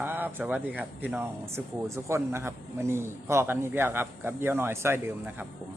ครับ สวัสดีครับ พี่น้องสุขูสุขคนนะครับมื่อนี้พอกันอีกแล้วครับ กับเดียวน้อยซอยเดิมนะครับ ผม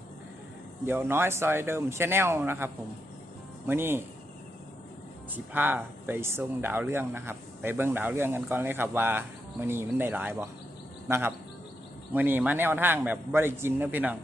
เดียวน้อยซอยเดิมชาแนลนะครับ ผมมื่อนี้สิพาไปส่งดาวเรื่องนะครับ ไปเบิ้งดาวเรื่องกันก่อนเลยครับ ว่ามื่อนี้มันได้หลายบ่นะครับมื่อนี้มาแนวทางแบบบ่ได้กินนะพี่น้อง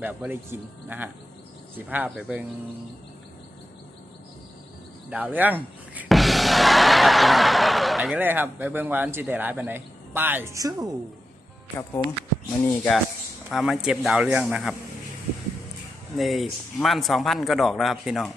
แบบบ่ได้กินนะฮะสิพาไปเบิ้งดาวเรื่อง กันเลยครับ ไปเบิ่งวาอันสิได้ร้ายไปไหนไปชู้ครับผมมื่อนี้ก็พามาเจ็บดาวเรื่องนะครับในม่านสองพันก็ดอกแล้วครับพี่น้อง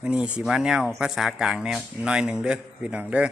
มื่อนี้สีมาแนวภาษากลางแนวหน้อยหนึ่งเด้อพี่น้องเด้อ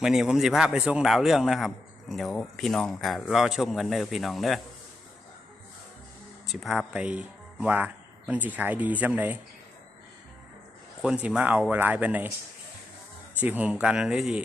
มื่อนี้ผมสิพาไปส่งดาวเรื่องนะครับ เดี๋ยวพี่น้องถ้ารอชมกันเด้อพี่น้องเด้อสิพาไปว่ามันสิขายดีซ้ำไหน คนสิมาเอาหลายไปไหนสิหุ่มกันหรือสิ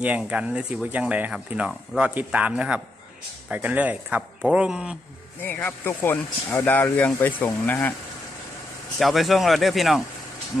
แย่งกันหรือสิว่าจังใดครับ พี่น้องรอติดตามนะครับ ไปกันเลยครับผมนี่ครับทุกคนเอาดาวเรืองไปส่งนะฮะจะเอาไปส่งเราเด้อพี่น้อง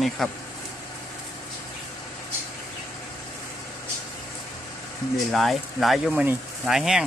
นี่ครับนี่หลายหลายยุ่มานี่หลายแห้ง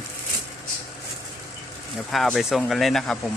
เดี๋ยวพาไปส่งกันเลยนะครับผม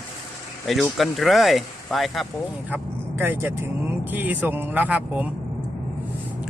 ไปดูกันเลยไปครับผมครับ ใกล้จะถึงที่ส่งแล้วครับ ผม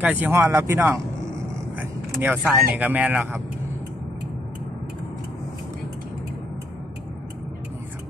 ใกล้ชิฮอดแล้วพี่น้องเดี๋ยวซ้ายนี่ก็แมนแล้วครับนี่ครับ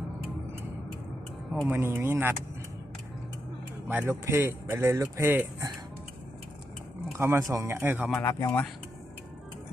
โอ้มันนี่มีนัดมาลูกเพ่ไปเลยลูกเพ่เขามาส่งยังเออเขามารับยังวะ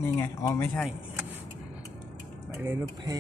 นี่ไงอ๋อไม่ใช่ ไปเลยลูกเพ่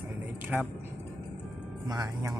ไปเลยครับ มายัง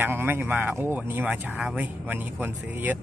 ยังไม่มา โอ้วันนี้มาช้าเว้ยวันนี้คนซื้อเยอะ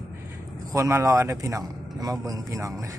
คนมารอเลยพี่น้องมาเบิ่งพี่น้องเลย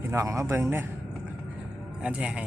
พี่น้องมาเบิ่งเด้ออันที่ให้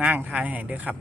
นั่งท้ายให้เด้อครับ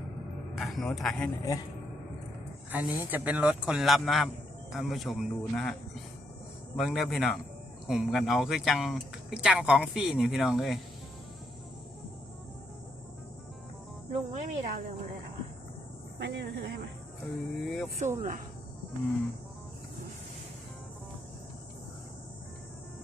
อะหนูถ่ายให้หน่อยเอ้ยอันนี้จะเป็นรถคนรับนะครับท่านผู้ชมดูนะฮะเบิ่งเด้อพี่น้องหุ่มกันเอาคือจังคือจังของฟรีนี่พี่น้องเอ้ยลุงไม่มีดาวเรืองเลยหรอไม่ได้ถือให้มา เออซูมเหรออืม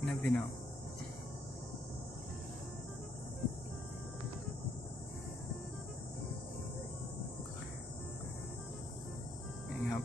นั่นพี่น้องนี่ครับ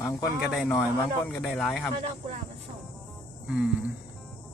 บางคนก็ได้หน่อย บางคนก็ได้หลายครับถ้าดอกกุหลาบมันส่งอืม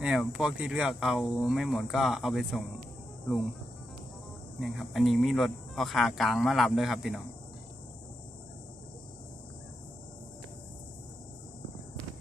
เนี่ยพวกที่เลือกเอาไม่หมดก็เอาไปส่งลุงเนี่ยครับ อันนี้มีรถพ่อคากลางมารับด้วยครับพี่น้อง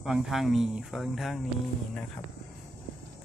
ฟังทางนี้ฟังทางนี้นะครับ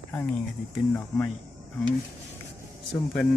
ทางนี้ก็สิเป็นดอกไม้ของซุ่มเพิ่น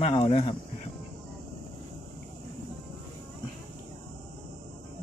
มาเอาเลยครับ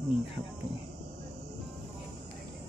นี่ครับผม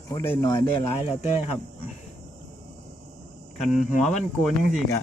โอ้ได้หน่อยได้หลายแล้วแต่ครับคันหัวมันโกนยังสิกะ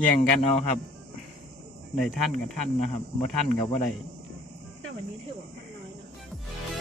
แย่งกันเอาครับได้ท่านกับท่านนะครับบ่ท่านกับว่าได้แต่วันนี้ถือว่าคนน้อยนะ